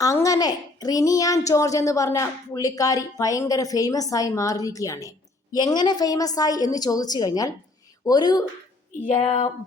അങ്ങനെ റിനിയാൻ ജോർജ് എന്ന് പറഞ്ഞ പുള്ളിക്കാരി ഭയങ്കര ഫേമസ് ആയി മാറിയിരിക്കുകയാണ്. എങ്ങനെ ഫേമസ് ആയി എന്ന് ചോദിച്ചു കഴിഞ്ഞാൽ ഒരു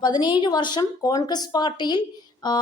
പതിനേഴ് വർഷം കോൺഗ്രസ് പാർട്ടിയിൽ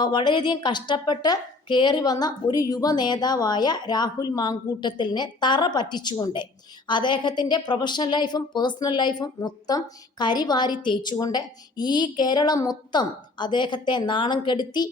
വളരെയധികം കഷ്ടപ്പെട്ട് കയറി വന്ന ഒരു യുവ നേതാവായ രാഹുൽ മാങ്കൂട്ടത്തിലിനെ തറ പറ്റിച്ചുകൊണ്ട് അദ്ദേഹത്തിന്റെ പ്രൊഫഷണൽ ലൈഫും പേഴ്സണൽ ലൈഫും മൊത്തം കരിവാരി തേച്ചുകൊണ്ട് ഈ കേരളം മൊത്തം അദ്ദേഹത്തെ നാണം കെടുത്തി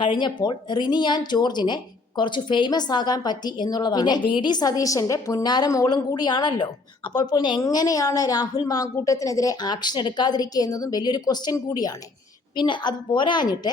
കഴിഞ്ഞപ്പോൾ റിനിയാൻ ജോർജിനെ കുറച്ച് ഫേമസ് ആകാൻ പറ്റി എന്നുള്ളതാണ്. പിന്നെ വി ഡി സതീശന്റെ പുന്നാര മോളും കൂടിയാണല്ലോ. അപ്പോൾ പിന്നെ എങ്ങനെയാണ് രാഹുൽ മാങ്കൂട്ടത്തിനെതിരെ ആക്ഷൻ എടുക്കാതിരിക്കുക എന്നതും വലിയൊരു ക്വസ്റ്റ്യൻ കൂടിയാണ്. പിന്നെ അത് പോരാഞ്ഞിട്ട്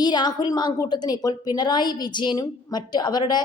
ഈ രാഹുൽ മാങ്കൂട്ടത്തിന് ഇപ്പോൾ പിണറായി വിജയനും മറ്റ് അവരുടെ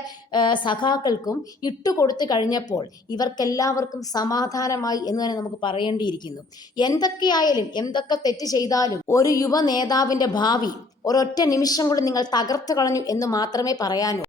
സഖാക്കൾക്കും ഇട്ടുകൊടുത്തു കഴിഞ്ഞപ്പോൾ ഇവർക്കെല്ലാവർക്കും സമാധാനമായി എന്ന് തന്നെ നമുക്ക് പറയേണ്ടിയിരിക്കുന്നു. എന്തൊക്കെയായാലും എന്തൊക്കെ തെറ്റ് ചെയ്താലും ഒരു യുവ നേതാവിന്റെ ഭാവി ഒരൊറ്റ നിമിഷം കൊണ്ട് നിങ്ങൾ തകർത്തു കളഞ്ഞു എന്ന് മാത്രമേ പറയാനൂ